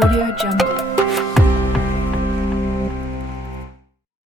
Audio Jungle.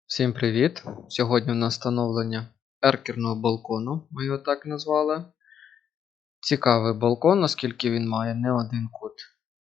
Всім привіт! Сьогодні у нас встановлення еркерного балкону, ми його так назвали. Цікавий балкон, оскільки він має не один кут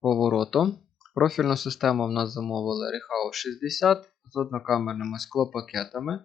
повороту. Профільну систему в нас замовили Rehau 60 з однокамерними склопакетами.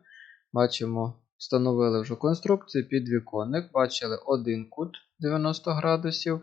Бачимо, встановили вже конструкцію підвіконник. Бачили один кут 90 градусів.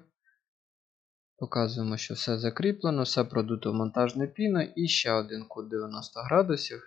Показуємо, що все закріплено, все продуто в монтажне піно і ще один кут 90 градусів.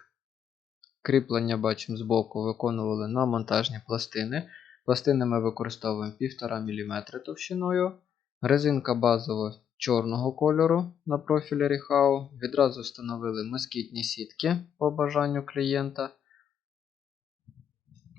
Кріплення бачимо збоку виконували на монтажні пластини. Пластини ми використовуємо 1,5 мм товщиною. Резинка базова чорного кольору на профілі Rehau. Відразу встановили москітні сітки по бажанню клієнта.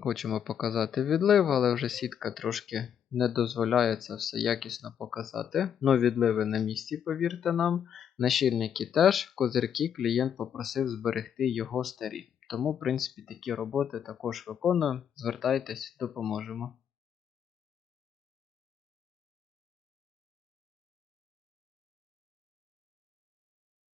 Хочемо показати відлив, але вже сітка трошки не дозволяє це все якісно показати. Ну, відливи на місці, повірте нам. Нащільники теж, козирки клієнт попросив зберегти його старі. Тому, в принципі, такі роботи також виконуємо. Звертайтесь, допоможемо.